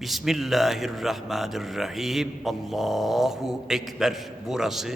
Bismillahirrahmanirrahim. Allahu Ekber. Burası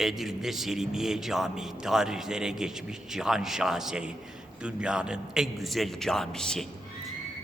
Edirne Selimiye Camii. Tarihlere geçmiş cihan şaheseri. Dünyanın en güzel camisi.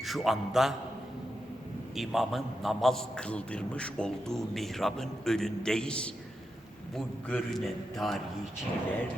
Şu anda imamın namaz kıldırmış olduğu mihrabın önündeyiz. Bu görünen tarihçiler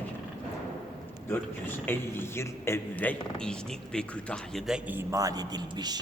450 yıl evvel İznik ve Kütahya'da imal edilmiş.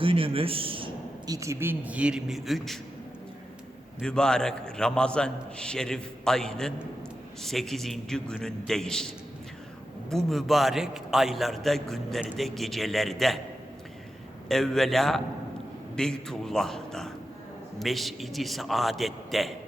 Günümüz 2023 mübarek Ramazan Şerif ayının 8. günündeyiz. Bu mübarek aylarda, günlerde, gecelerde evvela Beytullah'da, Mescid-i Saadet'te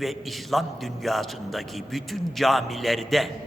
ve İslam dünyasındaki bütün camilerde,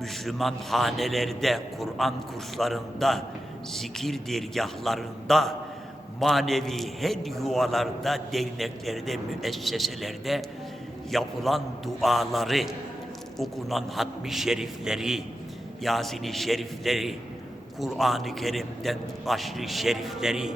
Müslüman hanelerde, Kur'an kurslarında, zikir dergahlarında, manevi her yuvalarda, derneklerde, müesseselerde yapılan duaları, okunan hatmi şerifleri, Yasin-i şerifleri, Kur'an-ı Kerim'den aşrı şerifleri,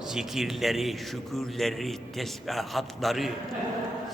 zikirleri, şükürleri, tesbihatları,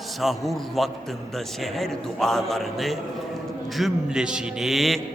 sahur vaktinde seher dualarını cümlesini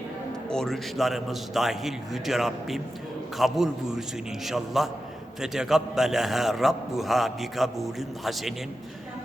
oruçlarımız dahil Yüce Rabbim kabul buyursun inşallah. Fetekabbeleha Rabbuha bi kabulün hasenin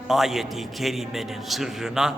ayeti kerimenin sırrına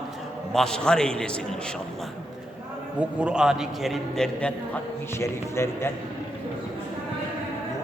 mazhar eylesin inşallah. Bu Kur'an-ı Kerimlerden, hatmi şeriflerden,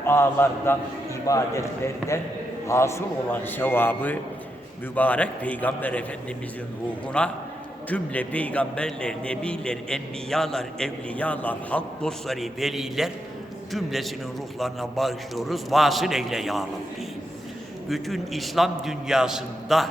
dualardan, ibadetlerden hasıl olan sevabı mübarek Peygamber Efendimizin ruhuna cümle peygamberler, nebiler, enbiyalar, evliyalar, halk dostları, veliler cümlesinin ruhlarına bağışlıyoruz. Vasıl eyle ya Rabbi. Bütün İslam dünyasında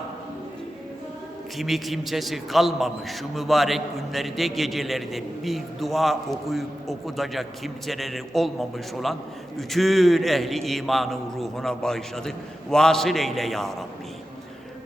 kimi kimsesi kalmamış şu mübarek günlerde gecelerde bir dua okuyup okutacak kimseleri olmamış olan bütün ehli imanın ruhuna bağışladık. Vasıl eyle ya Rabbi.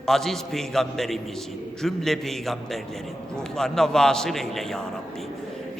Aziz peygamberimizin, cümle peygamberlerin ruhlarına vasıl eyle ya Rabbi.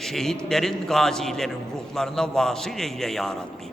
Şehitlerin, gazilerin ruhlarına vasıl eyle ya Rabbi.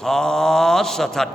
Hasatan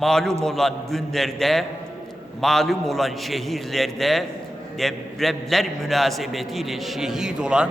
malum olan günlerde, malum olan şehirlerde depremler münasebetiyle şehit olan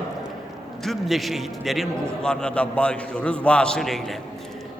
cümle şehitlerin ruhlarına da bağışlıyoruz, vasıl eyle.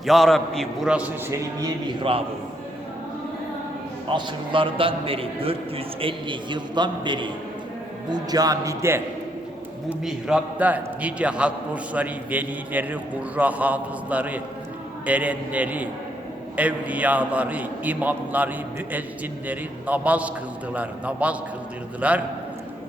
Ya Rabbi burası Selimiye mihrabı. Asırlardan beri, 450 yıldan beri bu camide, bu mihrapta nice hak dostları, velileri, hurra hafızları, erenleri, evliyaları, imamları, müezzinleri namaz kıldılar, namaz kıldırdılar.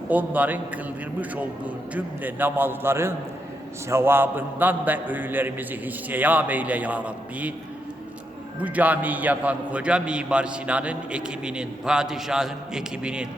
Onların kıldırmış olduğu cümle namazların sevabından da öğülerimizi hisseyam eyle ya Rabbi. Bu camiyi yapan koca Mimar Sinan'ın ekibinin, padişahın ekibinin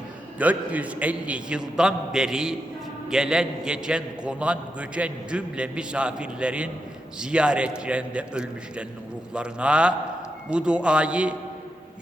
450 yıldan beri gelen, geçen, konan, göçen cümle misafirlerin ziyaretlerinde ölmüşlerin ruhlarına bu duayı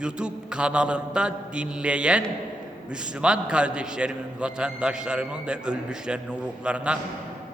YouTube kanalında dinleyen Müslüman kardeşlerimin, vatandaşlarımın da ölmüşlerin ruhlarına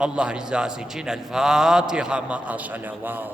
Allah rızası için El Fatiha ma salavat.